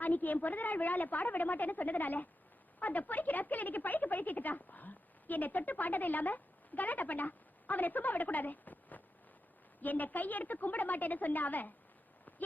அன்னைக்கு என் பிறந்த நாள் விழால பாட விட மாட்டேன்னு சொன்னதுனால அந்த பொறிக்கிற அக்கல் இன்னைக்கு பழிக்கு பழிச்சிட்டான் என்னை தொட்டு பாண்டது இல்லாம கலாட்டா பண்ணா. அவனை சும்மா விடக்கூடாது. என்ன கையெடுத்து கும்பிட மாட்டேன்னு சொன்ன அவன்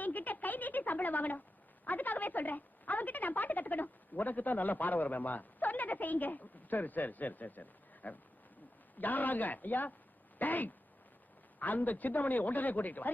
என்கிட்ட கை நீட்டி சம்பளம் வாங்கணும். அதுக்காகவே சொல்றேன். அவன்கிட்ட நான் பாட்டு கத்துக்கணும். உனக்கு தான் நல்லா பாட வருமேம்மா சொன்னதை செய்யுங்க. சரி சரி சரி சரி சரி. யாராங்க ஐயா? டேய்! அந்த சின்னமணியை உடனே கூட்டிட்டு வா.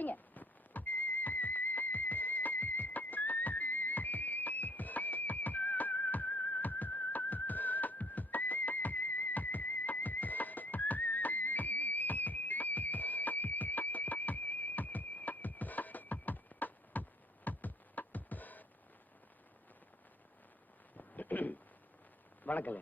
வணக்கங்க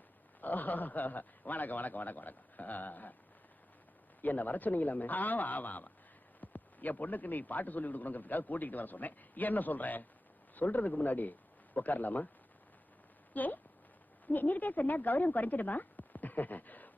வணக்கம் வணக்கம் வணக்கம் வணக்கம். என்ன வர சொன்னீங்களாமே? ஆமா ஆமா ஆமா. என் பொண்ணுக்கு நீ பாட்டு சொல்லி கொடுக்கணுங்கிறதுக்காக கூட்டிட்டு வர சொன்னேன். என்ன சொல்ற? சொல்றதுக்கு முன்னாடி உட்காரலாமா ஏ நின்னுகிட்டே சொன்னா கௌரவம் குறைஞ்சிடுமா?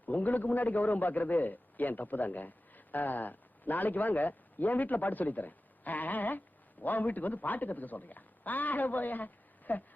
உங்களுக்கு முன்னாடி கௌரவம் பாக்குறது என் தப்புதாங்க? ஆ, நாளைக்கு வாங்க என் வீட்டுல பாட்டு சொல்லித் தரேன். உன் வீட்டுக்கு வந்து பாட்டு கத்துக்க சொல்றியா? போயா.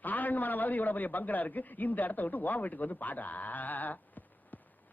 ஆரண்மான மாதிரி இவ்வளவு பெரிய பங்களா இருக்கு. இந்த இடத்த விட்டு உன் வீட்டுக்கு வந்து பாடா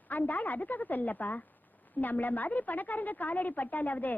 அந்த ஆள் அதுக்காக சொல்லலப்பா. நம்மள மாதிரி பணக்காரங்க காலடி பட்டாலாவது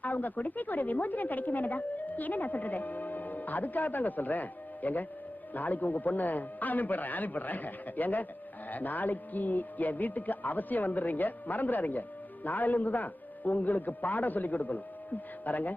அவங்க குடிசைக்கு ஒரு விமோசனம் கிடைக்குமேனுதான் என்ன நான் சொல்றது? அதுக்காக தாங்க சொல்றேன். ஏங்க நாளைக்கு உங்க பொண்ணு அனுப்பிடுறேன் அனுப்பிடுறேன். ஏங்க நாளைக்கு என் வீட்டுக்கு அவசியம் வந்துடுறீங்க. மறந்துடாதீங்க. நாளையில இருந்து தான் உங்களுக்கு பாடம் சொல்லி கொடுக்கணும். வரேங்க.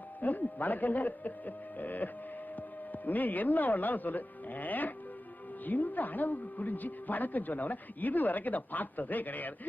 வணக்கங்க. நீ என்ன வேணாலும் சொல்லு? இந்த அளவுக்கு குடிஞ்சு வணக்கம் சொன்னவன இது வரைக்கும் நான் பார்த்ததே கிடையாது.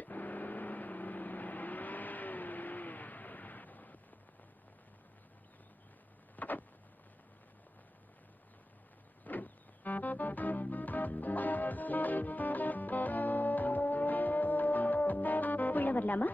உள்ள வரலாமா?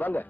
வாங்க.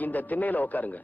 இந்த திண்ணையில உட்காருங்க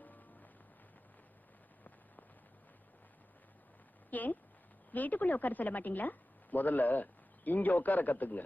ஏன்? வீட்டுக்குள்ள உட்கார சொல்ல மாட்டீங்களா? முதல்ல இங்க உட்கார கத்துக்குங்க.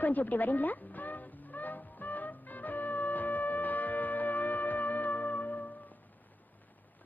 கொஞ்சம் இப்படி வரீங்களா?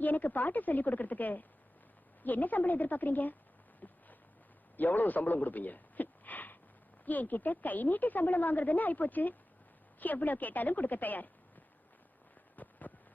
எனக்கு பாட்டு சொல்லி கொடுக்கறதுக்கு என்ன சம்பளம் எதிர்பார்க்கறீங்க? எவ்வளவு சம்பளம் கொடுப்பீங்க? என்கிட்ட கை நீட்டி சம்பளம் வாங்குறதுன்னு ஆயிப்போச்சு. எவ்வளவு கேட்டாலும் கொடுக்க தயார்.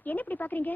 என்ன இப்படி பாக்குறீங்க?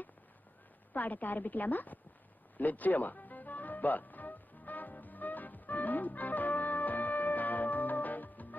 பாடத்தை ஆரம்பிக்கலாமா? நிச்சயமா. வா.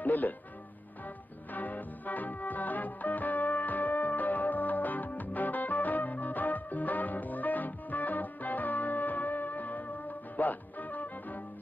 நில்லு.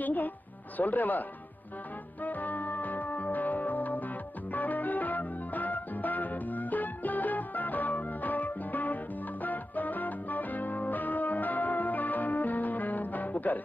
எங்க சொல்றேன் வா. உட்காரு.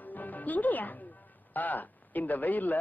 எங்கயா ஆ, இந்த வெயில்ல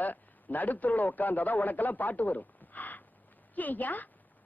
நடுத்தருல உட்கார்ந்தாதான் உனக்கெல்லாம் பாட்டு வரும். ஏய்யா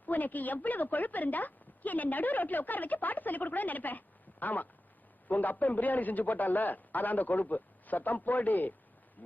உனக்கு எவ்வளவு கொழுப்பு இருந்தா என்ன நடு ரோட்ல உட்கார வச்சு பாட்டு சொல்லி கொடுக்கணும்னு நினைப்பேன். ஆமா. உங்க அப்பன் பிரியாணி செஞ்சு போட்டான்ல அது அந்த கொழுப்பு. சத்தம் போடி.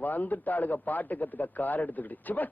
வந்துட்டாளுக பாட்டு கத்துக்க கார் எடுத்துக்கிட்டு. சிப்ப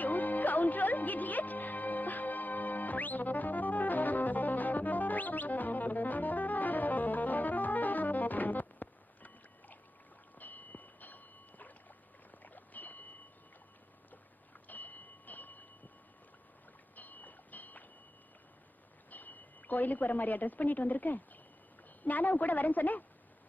You scoundrel, idiot! கோயிலுக்கு வர மாதிரியா ட்ரெஸ் பண்ணிட்டு வந்திருக்க? நானும் கூட வரேன்னு சொன்னேன்.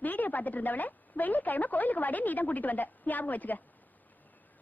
வீடியோ பார்த்துட்டு இருந்தவள? வெள்ளிக்கிழமை கோயிலுக்கு வாடி நீ தான் கூட்டிட்டு வந்த. ஞாபகம் வச்சுக்க.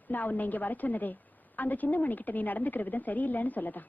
நான் உன்னை இங்க வர சொன்னதே அந்த சின்ன மணிக்கிட்ட நீ நடந்துக்கிற விதம் சரியில்லைன்னு சொல்லதான்.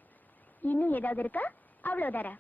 இன்னும் ஏதாவது இருக்கா? அவ்வளவுதாரா?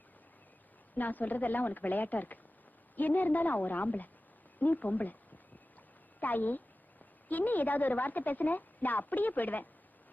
நான் சொல்றதெல்லாம் உனக்கு விளையாட்டா இருக்கு. என்ன இருந்தாலும் அவன் ஒரு ஆம்பளை. நீ பொம்பளை. தாயே இன்னும் ஏதாவது ஒரு வார்த்தை பேசுன? நான் அப்படியே போயிடுவேன்.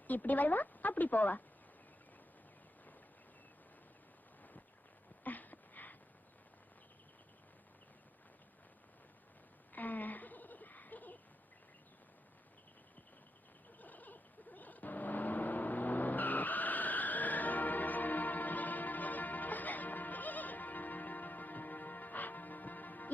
இப்படி வருவா அப்படி போவா.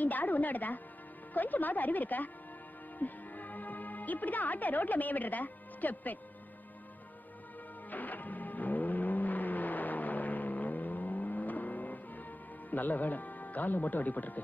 இந்த ஆடு உன்னோடதா? கொஞ்சமாவது அறிவு இருக்கா? இப்படிதான் ஆட்டை ரோட்ல மேய விடுறதா? ஸ்டெப் நல்ல வேலை கால மட்டும் அடிபட்டிருக்கு.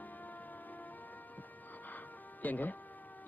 எங்க?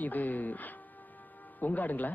இது உங்க ஆடுங்களா?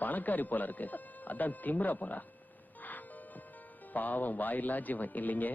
பணக்காரி போல இருக்கு. அதான் திமிரா போறா. பாவம் வாயில்லா ஜீவன் இல்லைங்க.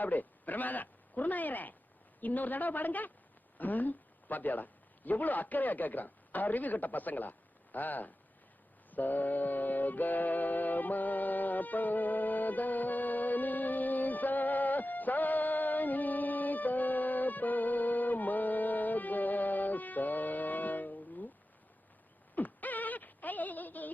அப்படி பிரமாதம். குருநாயரே இன்னொரு தடவை பாடுங்க. பாத்தியாடா. எவ்வளவு அக்கறையா கேக்குறான்? அறிவு கட்ட பசங்களா. சகம பத நீ சா சா நீ த ப ம க சா.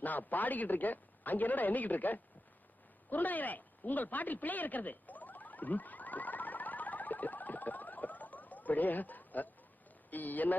நான் பாடிக்கிட்டு இருக்கேன். அங்க என்னடா எண்ணிக்கிட்டு இருக்க? குருநாயரே உங்கள் பாட்டில் பிழை இருக்கிறது. அ, என்ன?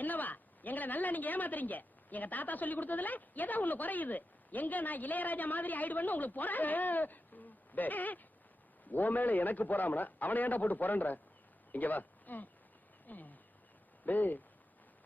என்னவா? எங்களை நல்லா நீங்க ஏமாத்துறீங்க. எங்க தாத்தா சொல்லி கொடுத்ததுல ஏதோ ஒண்ணு குறையுது. எங்க நான் இளையராஜா மாதிரி ஆயிடுவேன்னு உங்களுக்கு போறேன் உன் மேல எனக்கு போறாமனா? அவனை ஏன்டா போட்டு போறேன்ற? இங்க வா. டேய்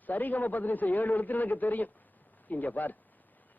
சரிகம பதினஞ்சு ஏழு எழுத்து எனக்கு தெரியும். இங்க பாரு.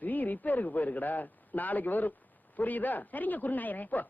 ரீ ரிப்பேருக்கு போயிருக்குடா. நாளைக்கு வரும். புரியுதா? சரிங்க குருநாயரே. போ.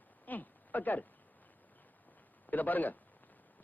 உட்காரு இத பாருங்க.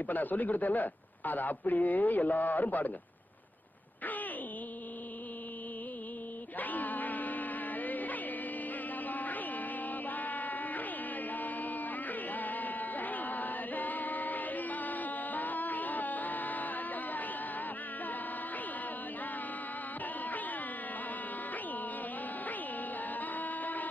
இப்ப நான் சொல்லி கொடுத்தேன்ல அத அப்படியே எல்லாரும் பாடுங்க.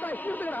டேய், நிறுத்துங்கடா.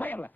பயர்ல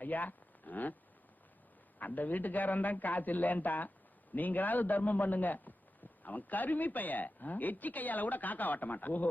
ஐயா அந்த வீட்டுக்காரன் தான் காசு இல்லேன்ட்டான் நீங்களாவது தர்மம் பண்ணுங்க. அவன் கருமி பைய? எச்சி கையால கூட காக்கா வாட்ட மாட்டான். ஓஹோ.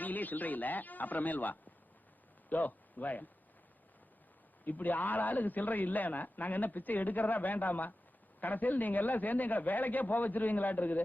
நீலே சில்லறை இல்ல அப்புறமேல் வா. யோ வாயா இப்படி ஆள் ஆளுக்கு சில்லறை இல்லைன்னா நாங்க என்ன பிச்சை எடுக்கிறதா வேண்டாமா? கடைசியில் நீங்க எல்லாம் சேர்ந்து எங்களை வேலைக்கே போக வச்சிருவீங்களாட்டு இருக்குது.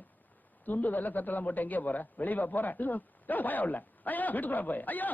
துண்டு வெள்ளை சட்டெல்லாம் போட்டு எங்கேயே போற வெளியே போற போயா உள்ள. ஐயோ. வீட்டுக்குள்ள போய். ஐயோ.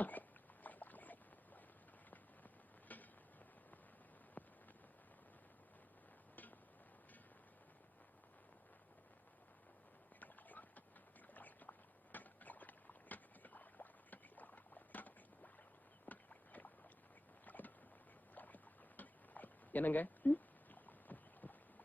என்னங்க?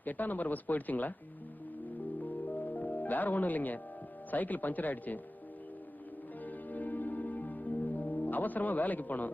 எட்டாம் நம்பர் பஸ் போயிடுச்சுங்களா? வேற ஒண்ணும் இல்லைங்க. சைக்கிள் பஞ்சர் ஆயிடுச்சு. அவசரமா வேலைக்கு போனோம்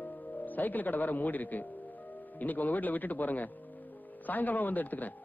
சைக்கிள் கடை வேற மூடி இருக்கு. இன்னைக்கு உங்க வீட்டுல விட்டுட்டு போறேங்க. சாயங்காலமா வந்து எடுத்துக்கிறேன்.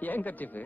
ஏன் கர்ச்சிஃப்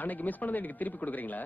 அன்னைக்கு மிஸ் பண்ணதை எனக்கு திருப்பி கொடுக்குறீங்களா?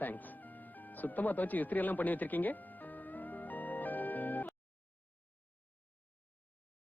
தேங்க்ஸ் சுத்தமா துவச்சு இஸ்திரி எல்லாம் பண்ணி வச்சிருக்கீங்க?